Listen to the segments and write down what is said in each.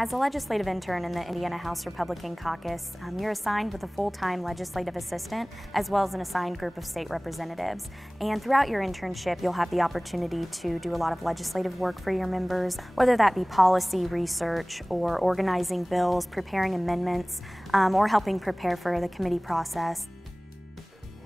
As a legislative intern in the Indiana House Republican Caucus, um, you're assigned with a full-time legislative assistant as well as an assigned group of state representatives. And throughout your internship, you'll have the opportunity to do a lot of legislative work for your members, whether that be policy research or organizing bills, preparing amendments, um, or helping prepare for the committee process.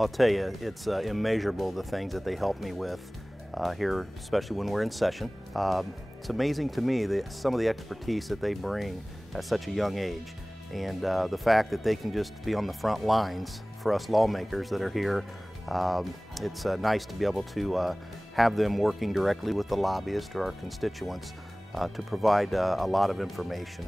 I'll tell you, it's uh, immeasurable the things that they help me with uh, here, especially when we're in session. Um, it's amazing to me that some of the expertise that they bring at such a young age and uh, the fact that they can just be on the front lines for us lawmakers that are here. Um, it's uh, nice to be able to uh, have them working directly with the lobbyists or our constituents uh, to provide uh, a lot of information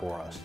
for us.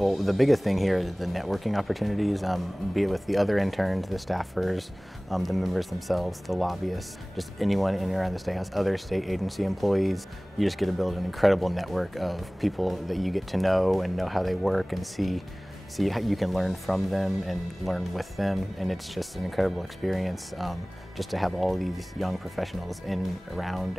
Well, the biggest thing here is the networking opportunities, um, be it with the other interns, the staffers, um, the members themselves, the lobbyists, just anyone in and around the State House, other state agency employees. You just get to build an incredible network of people that you get to know and know how they work and see see how you can learn from them and learn with them and it's just an incredible experience um, just to have all these young professionals in around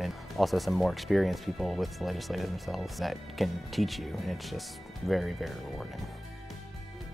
and also some more experienced people with the legislators themselves that can teach you and it's just very very rewarding.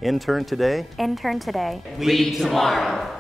Intern today. Intern today. Lead tomorrow.